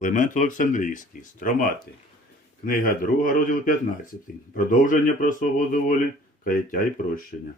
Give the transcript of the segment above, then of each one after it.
Климент Олександрійський, Стромати. Книга 2, розділ 15. Продовження про свободу волі, каяття і прощення.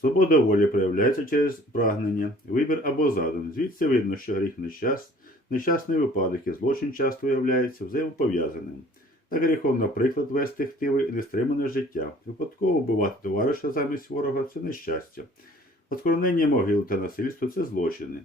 Свобода волі проявляється через прагнення, вибір або задум. Звідси видно, що гріх нещас, нещасний випадок і злочин часто виявляється взаємопов'язаним. Так гріхом, наприклад, вести хтиве і нестримане життя. Випадково вбивати товариша замість ворога це нещастя. Оскорнення могил та насильство це злочини.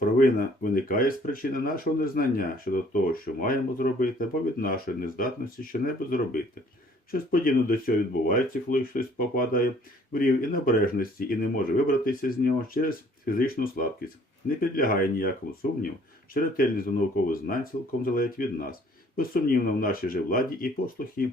Провина виникає з причини нашого незнання щодо того, що маємо зробити, або від нашої нездатності щонебудь зробити. Щось подібне до цього відбувається, коли хтось попадає в рів і набережності і не може вибратися з нього через фізичну слабкість. Не підлягає ніякому сумніву, що ретельність до наукових знань цілком залежить від нас, безсумнівно в нашій же владі і послухі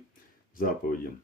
заповідям.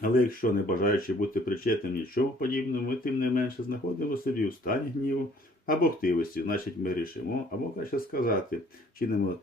Але якщо, не бажаючи бути причетним нічого подібному, ми тим не менше знаходимо собі у стані гніву або хтивості, значить ми рішимо, або краще сказати, чинимо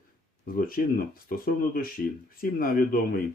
злочинно стосовно душі. Всім нам відомий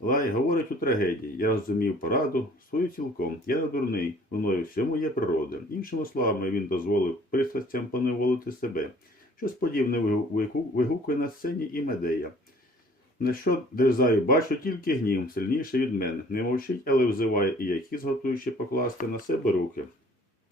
Лай говорить у трагедії. Я розумів пораду свою цілком. Я не дурний, мною всьому є природа. Іншими словами, він дозволив пристрастям поневолити себе. Щось подібне вигукує на сцені і медея. На що дерзаю, бачу тільки гнів, сильніший від мене. Не мовчить, але взиває і якісь готуючи покласти на себе руки.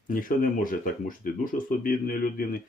Ніщо не може так мучити душу свобідної людини,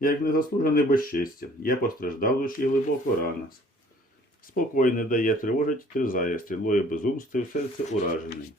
як незаслужене безчестя. Я постраждав душі глибоко рана. Спокій не дає, тривожить, терзає, стрілою безумства, в серце уражений.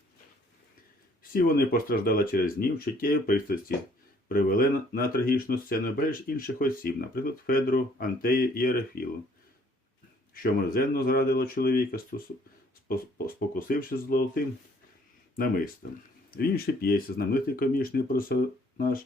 Всі вони постраждали через гнів, чуттєві пристрасті, привели на, трагічну сцену безліч інших осіб, наприклад, Федру, Антея і Ерефілу, що мерзенно зрадило чоловіка, стосу- спо- спокусившись золотим намистом. В іншій п'єсі знаменитий комічний персонаж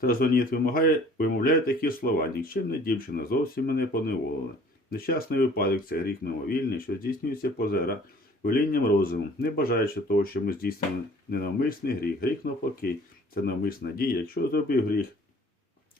Тразоніт вимагає, вимовляє такі слова. Нікчемна дівчина зовсім мене поневолила. Нещасний випадок це гріх мимовільний, що здійснюється поза ра- велінням розуму, не бажаючи того, що ми здійснили ненавмисний гріх. Гріх навпаки, це навмисна дія. Якщо зробив гріх,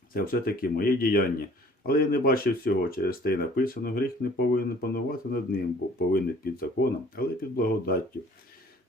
це все-таки моє діяння. Але я не бачив цього. Через те й написано, гріх не повинен панувати над ним, бо повинен під законом, але під благодаттю.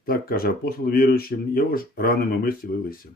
Так каже апостол віруючим, його ж ранами ми зцілилися.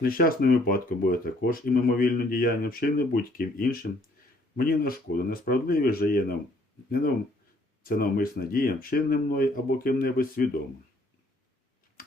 Нещасним випадком буде також і мимовільне діяння, чи не будь-ким іншим. Мені на шкоду, несправедливість же є нам, не нам це навмисна дія, вчинне мною або ким-небудь свідомо.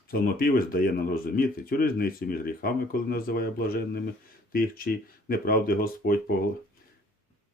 Псалмопівець дає нам розуміти цю різницю між гріхами, коли називає блаженними тих, чи неправди Господь погл-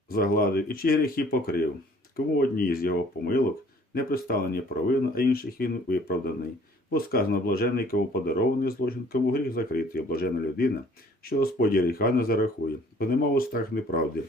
загладив, і чи гріхи покрив. Кому одній з його помилок не представлені провину, а інших він виправданий. Бо сказано блажений, кому подарований злочин, кому гріх закритий, блажена людина, що Господь гріха не зарахує, бо нема в устах неправди.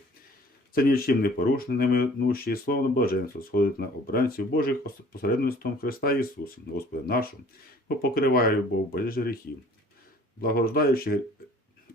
Це нічим не порушне, неминущі словно блаженство сходить на обранців Божих посередництвом Христа Ісуса, Господа нашого, бо покриває любов без гріхів. Благождаючи,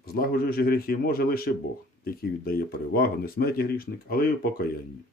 злагоджуючи гріхи може лише Бог, який віддає перевагу не смерті грішник, але й у покаянні.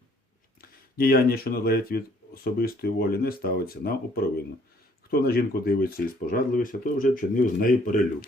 Діяння, що належить від особистої волі, не ставиться нам у провину. Хто на жінку дивиться із пожадливістю, той вже вчинив з нею перелюб.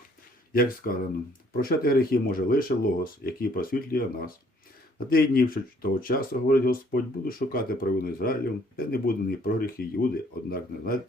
Як сказано, прощати гріхи може лише Логос, який просвітлює нас. На тих днів того часу, говорить Господь, буду шукати провину Ізраїлю, де не буде ні про гріхи Юди, однак не знать,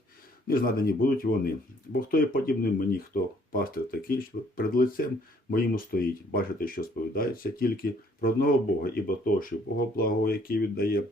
не знадані будуть вони. Бо хто є подібний мені, хто пастир такий, що перед лицем моїм стоїть, бачите, що сповідається тільки про одного Бога, ібо того, що Бога благого, який віддає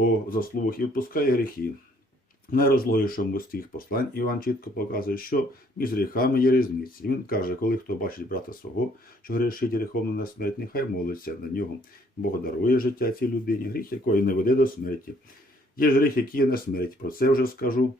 по заслугах і відпускає гріхи. Найрозлогішому з тих послань Іван чітко показує, що між гріхами є різниці. Він каже, коли хто бачить брата свого, що грішить гріхом на смерть, нехай молиться на нього. Бог дарує життя цій людині, гріх якої не веде до смерті. Є ж гріх, який є на смерть. Про це вже скажу.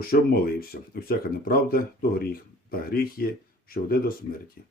Щоб молився. Усяка неправда то гріх, та гріх є, що веде до смерті.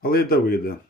Але й Давида.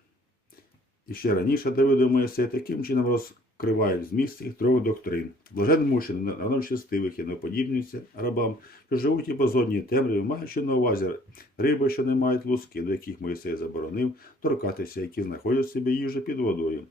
І ще раніше Давида Моїсей таким чином розкривають зміст цих трьох доктрин. Блажен мучений, на честивих і не подібнюється рабам, що живуть і безодні темряві, маючи на увазі риби, що не мають луски, до яких Моїсей заборонив торкатися, які знаходять собі їжу під водою.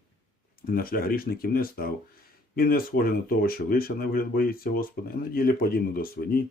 І на шлях грішників не став. Він не схожий на того, що лише на вигляд боїться Господа, і на ділі подібно до свині,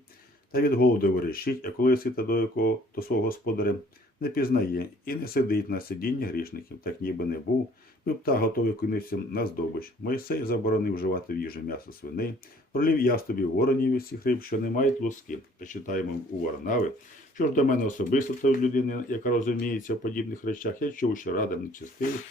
та від голоду вирішить, а коли сита до якого до свого господаря не пізнає і не сидить на сидінні грішників, так ніби не був, і птах готовий кинувся на здобич. Мойсей заборонив вживати в їжу м'ясо свиней, пролів ястобів воронів і всіх риб, що не мають луски. Прочитаємо у Варнави, Що ж до мене особисто, то людини, яка розуміється в подібних речах, я чув, що рада нечестивих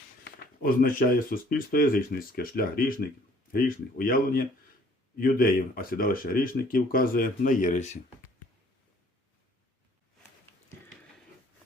означає суспільство язичницьке, шлях грішників, грішних, уявлення юдеїв, а сідалище грішників вказує на єресі.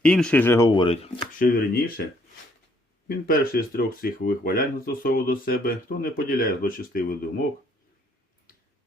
Інший же говорить, що вірніше, він перший з трьох цих вихвалянь застосовував до себе, хто не поділяє злочестивих думок,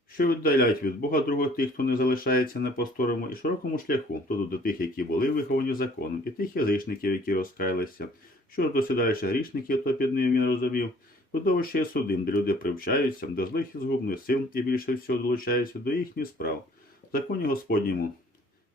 що віддаляють від Бога другого тих, хто не залишається на посторому і широкому шляху, тобто до тих, які були виховані законом, і тих язичників, які розкаялися. Що ж до сідалища грішників, то під ним він розумів, то ще є судим, де люди привчаються до злих і згубних сил і більше всього долучаються до їхніх справ. В законі Господньому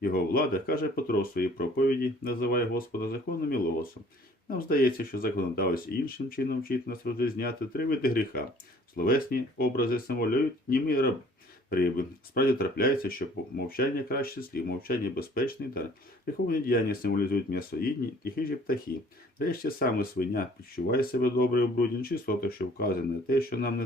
його влада каже Петро в своїй проповіді, називає Господа законом і логосом. Нам здається, що законодавець іншим чином вчить нас розрізняти три види гріха. Словесні образи символюють німі раб, риби. Справді трапляється, що мовчання краще слів, мовчання безпечний дар. Гріховні діяння символізують м'ясоїдні і хижі птахи. Врешті саме свиня відчуває себе добре в бруді, чистота, що вказує на те, що нам не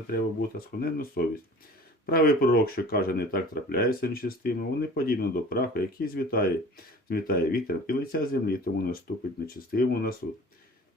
треба бути, схоненна совість. Правий пророк, що каже, не так трапляється нечистими, вони подібні до праха, який звітає, звітає вітер і лиця землі, тому не ступить нечистивому на суд.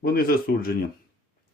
Вони засуджені,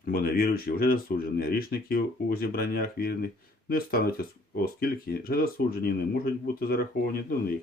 бо невіруючі вже засуджені, грішників у зібраннях вірних не стануть, оскільки вже засуджені не можуть бути зараховані до них.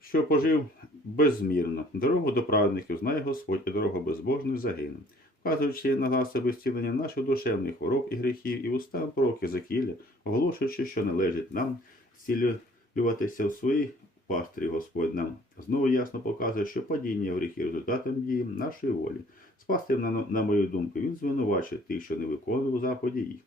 Що пожив безмірно, дорогу до праведників знає Господь, і дорога безбожних загине вказуючи на засоби зцілення наших душевних хвороб і гріхів, і устав пророки Закілля, оголошуючи, що належить нам зцілюватися в своїй пастрі Господь нам. Знову ясно показує, що падіння в гріхи результатом дії нашої волі. Спасти, на, на мою думку, він звинувачує тих, що не виконував заході їх.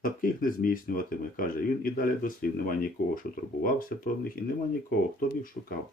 Слабких не зміцнюватиме, каже він, і далі до слів. Нема нікого, що турбувався про них, і нема нікого, хто б їх шукав.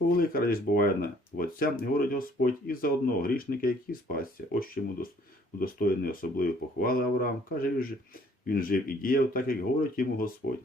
Велика радість буває на Отця, говорить Господь, і за одного грішника, який спасся. Ось чому удостоєний особливої похвали Авраам. Каже, він, жив і діяв, так як говорить йому Господь.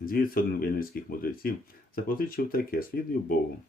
Звідси один вельницьких мудреців запозичив таке, слідуй Богу.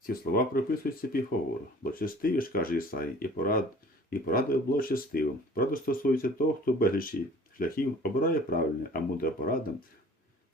Ці слова приписуються піфовору. Благочестиві ж, каже Ісаї, і порад, і порадив благочестивим. Порада стосується того, хто безлічі шляхів обирає правильне, а мудра порада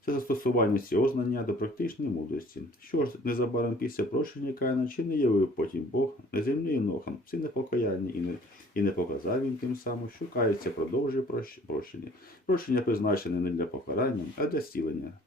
це застосування цього знання до практичної мудрості. Що ж незабаром після прощення Каїна чи не явив потім Бог неземним нохам, це непокаяння і не, і не показав він тим самим, що кається продовжує прощення. Прощення призначене не для покарання, а для зцілення.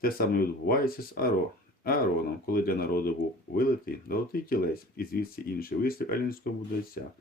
Те саме відбувається з Аро. Аароном, коли для народу був вилитий золотий тілець, і звідси інший вислів алінського мудреця.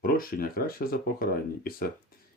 Прощення краще за покарання, і,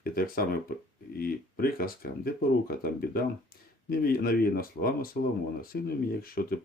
і так само і приказка, де порука, там біда, не навіяна словами Соломона. Сину мій, якщо ти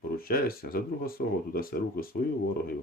поручаєшся за друга свого, то даси руку свою ворогові.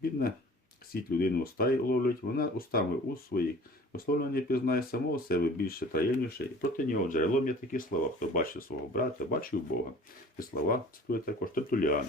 Бідна сіть людини уста й уловлюють, вона устами уст своїх. Висловлення пізнає самого себе більше таємніше, і проти нього джерелом є такі слова. Хто бачив свого брата, бачив Бога. Ці слова цитує також Тертуліан.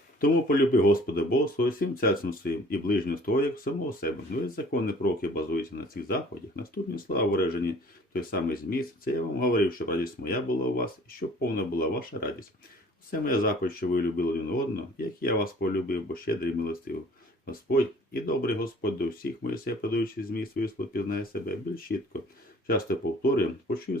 Тому полюби Господа Бога свого всім серцем своїм і ближнього того, як самого себе. Ну, весь закони пророки базуються на цих заходах. Наступні слова виражені той самий зміст. Це я вам говорив, щоб радість моя була у вас, і щоб повна була ваша радість. Все моя заповідь, що ви любили один одного, як я вас полюбив, бо щедрий милостивий. Господь і добрий Господь до всіх, Моїсея, подаючи зміст вислов, пізнає себе більш чітко. Часто повторює, почує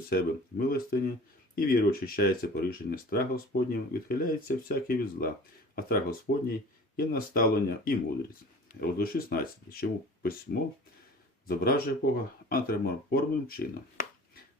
себе милостині, і віра очищається по рішенню страх Господнім, відхиляється всякий від зла, а Господній є наставлення і мудрість. Розділ 16. Чому письмо зображує Бога антроморфорним чином.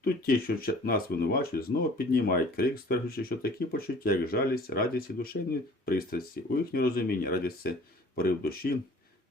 Тут ті, що нас винувачують, знову піднімають крик, стверджуючи, що такі почуття, як жалість, радість і душевні пристрасті, у їхньому розумінні радість це порив душі,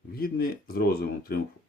вгідний з розумом,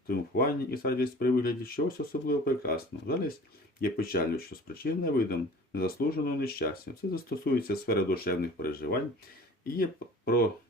тріумфування і радість при вигляді чогось особливо прекрасного. Жалість є печальною, що спричинена видом незаслуженого нещастя. Це застосується сфери душевних переживань і є про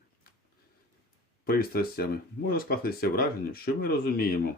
пристрастями. Може скластися враження, що ми розуміємо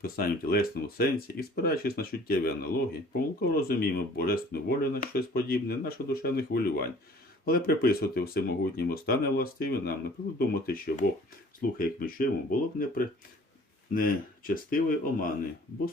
писанню в тілесному сенсі і спираючись на чуттєві аналогії, помилково розуміємо божественну волю на щось подібне, наше душевне хвилювань. Але приписувати всемогутньому стане властиві нам, не думати, що Бог слухає, як ми чуємо, було б непри... нечестивої омани, бо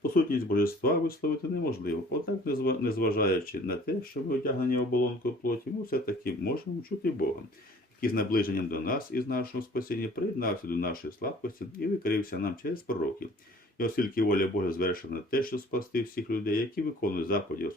по сутність божества висловити неможливо. Однак, незважаючи на те, що ми одягнені в оболонку плоті, ми все-таки можемо чути Бога, який з наближенням до нас і з нашого спасіння приєднався до нашої слабкості і викрився нам через пророків. І оскільки воля Божа звершена те, що спасти всіх людей, які виконують заходів,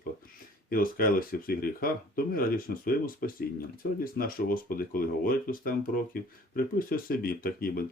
і розкаялися в всіх гріхах, то ми радісно своєму спасінню. Це нашого Господи, коли говорить устам пророків, приписує собі, так ніби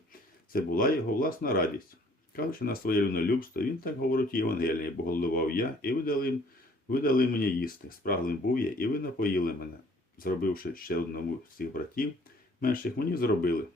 це була його власна радість. Кажучи на своє людолюбство, він так говорить Євангелії, бо голодував я, і ви дали, ви дали мені їсти. Спраглим був я, і ви напоїли мене, зробивши ще одному з цих братів, менших мені зробили.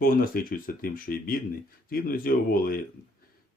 Бог насичується тим, що й бідний, згідно з його волею,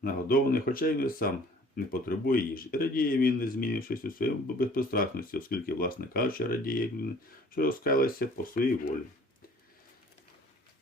нагодований, хоча й він сам не потребує їжі. І радіє він, не змінившись у своєму безпострасності, оскільки, власне кажучи, радіє що розкаялися по своїй волі.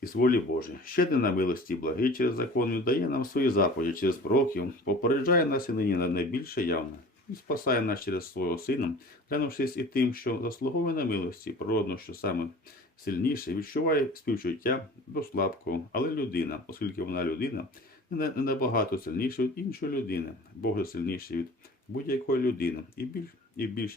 Із волі Божої. Щедри на милості благий через закон він дає нам свої заповіді через пророків, попереджає нас і нині на найбільше явне. І спасає нас через свого сина, глянувшись і тим, що заслуговує на милості, природно, що саме сильніше відчуває співчуття до слабкого, але людина, оскільки вона людина, не набагато сильніша від іншої людини. Бог же сильніший від будь-якої людини, і більш і в більш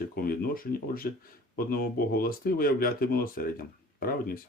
якому відношенні, отже, одному Богу властиво являти милосердям, праведність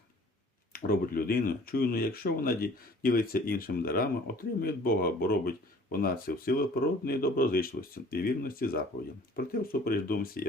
робить людину чуйною, якщо вона ділиться іншими дарами, отримує від Бога, бо робить вона це в силу природної доброзичливості і вірності заповідям. Проте, всупереч думці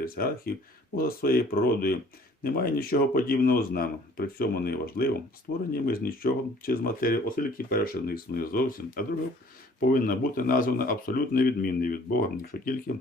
Бог за своєю природою немає нічого подібного з нами. При цьому неважливо, створені ми з нічого чи з матерії, оскільки перше не існує зовсім, а друге повинна бути названа абсолютно відмінною від Бога, якщо тільки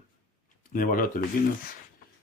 не вважати людину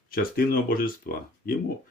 частиною божества. Йому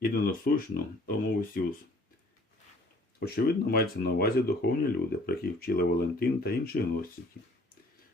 єдиносущну омовсюз. Очевидно, мається на увазі духовні люди, про яких вчили Валентин та інші гностики.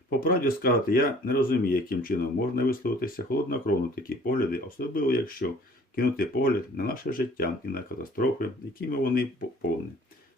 По правді сказати, я не розумію, яким чином можна висловитися холоднокровно такі погляди, особливо якщо кинути погляд на наше життя і на катастрофи, якими вони повні.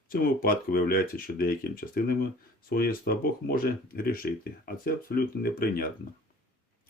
В цьому випадку виявляється, що деякими частинами своєства Бог може грішити, а це абсолютно неприйнятно.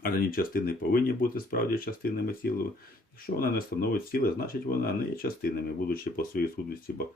Але ні частини повинні бути справді частинами цілого. Якщо вона не становить ціле, значить вона не є частинами, будучи по своїй сутності ба-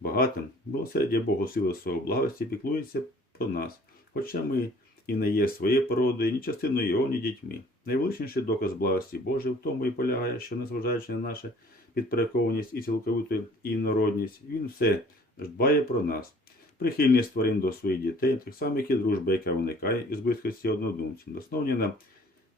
багатим. Милосердя Богу сили свого благості піклується про нас, хоча ми і не є своєю породою, ні частиною його, ні дітьми. Найвеличніший доказ благості Божої в тому і полягає, що, незважаючи на нашу підпорядкованість і цілковиту інородність, він все ж дбає про нас. Прихильність тварин до своїх дітей, так само, як і дружба, яка виникає із близькості однодумців, основні на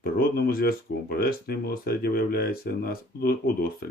природному зв'язку. Божественне милосердя виявляється нас удосталь.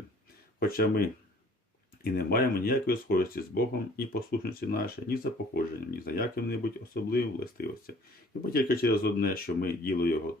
Хоча ми і не маємо ніякої схожості з Богом і послушності наші, ні за походженням, ні за яким-небудь особливим властивостям. Хіба тільки через одне, що ми діло його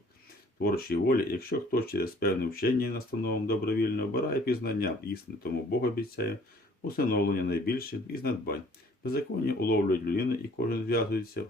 творчій волі, якщо хтось через певне вчення і настановом добровільно обирає пізнання істини, тому Бог обіцяє усиновлення найбільше із надбань. Беззаконні уловлюють людину і кожен зв'язується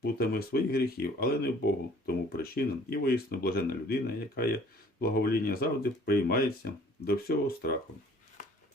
путами своїх гріхів, але не Богу, тому причинам і воїсно блаженна людина, яка є благовоління завжди приймається до всього страху.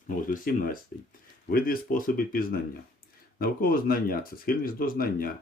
Ось 17. Види і способи пізнання. Наукове знання це схильність до знання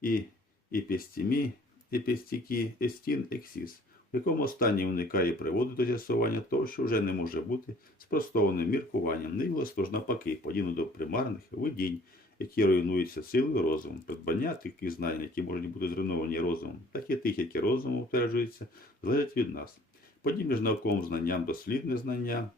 і епістемі, епістіки, естін, ексіс, в якому останнє виникає і приводить до з'ясування того, що вже не може бути спростованим міркуванням, не власне ж навпаки, подібно до примарних видінь, які руйнуються силою розуму. Придбання таких знань, які можуть бути зруйновані розумом, так і тих, які розумом утверджуються, залежать від нас. Подібне ж науковим знанням дослідне знання,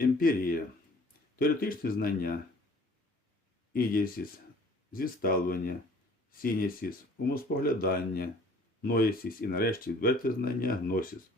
емпірія, теоретичні знання, ідіасіс, зіставлення, сінісіс, умоспоглядання, ноєсіс і нарешті відверте знання гносіс.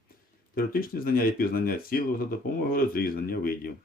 Теоретичні знання і пізнання цілого за допомогою розрізнення видів.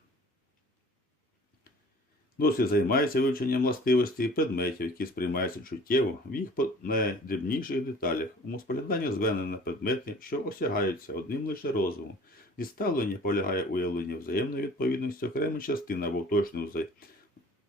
Досвід займається вивченням властивостей предметів, які сприймаються чуттєво в їх найдрібніших деталях. Умоспоглядання зведено на предмети, що осягаються одним лише розумом. Зіставлення полягає у уявленні взаємної відповідності окремих частин або в точному вза-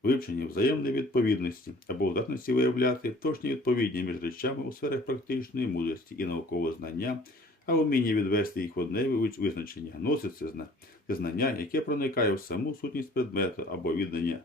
вивченні взаємної відповідності або здатності виявляти точні відповідні між речами у сферах практичної мудрості і наукового знання, а в умінні відвести їх одне визначення. Зна- це знання, яке проникає в саму сутність предмету або віддання,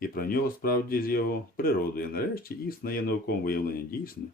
і про нього справді з його природою. Нарешті істина є науковим виявленням дійсне,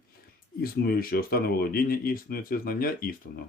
існуючого стану володіння істиною це знання істинного.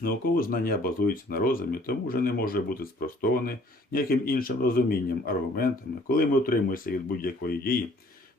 Наукове знання базується на розумі, тому вже не може бути спростоване ніяким іншим розумінням, аргументами. Коли ми утримуємося від будь-якої дії,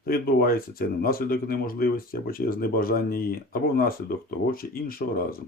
то відбувається це не внаслідок неможливості або через небажання її, або внаслідок того чи іншого разом.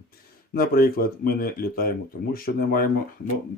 Наприклад, ми не літаємо, тому що не маємо, мо-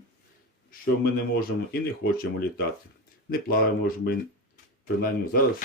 що ми не можемо і не хочемо літати. Не плаваємо ж ми, принаймні зараз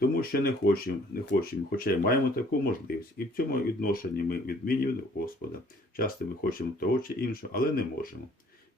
тому що не хочемо, не хочемо, хоча й маємо таку можливість. І в цьому відношенні ми відмінні від Господа. Часто ми хочемо того чи іншого, але не можемо.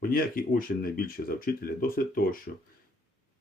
Бо ніякий учень не більше за вчителя, досить того, що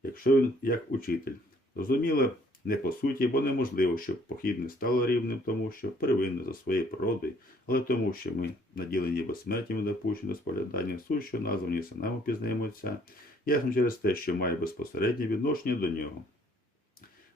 якщо він як учитель. Зрозуміло, не по суті, бо неможливо, щоб похідне стало рівним, тому що первинне за своєю природою, але тому, що ми наділені безсмертями допущені до споглядання, суть, що названі синами пізнаємо Отця, ясно через те, що має безпосереднє відношення до нього.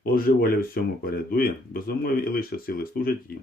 Отже, воля всьому передує, безумові і лише сили служать їм.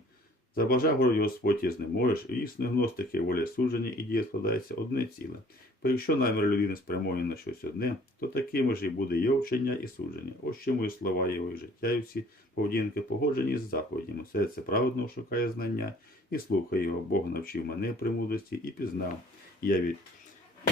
Забажав ворог Господь і знеможеш, і істини гностики воля судження і дія складається одне ціле. Бо якщо намір людини спрямований на щось одне, то такими ж і буде його вчення і судження. Ось чому і слова його і життя, і всі поведінки погоджені з заповідями. Серце праведного шукає знання і слухає його. Бог навчив мене премудрості і пізнав. Я від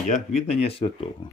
я віддання святого.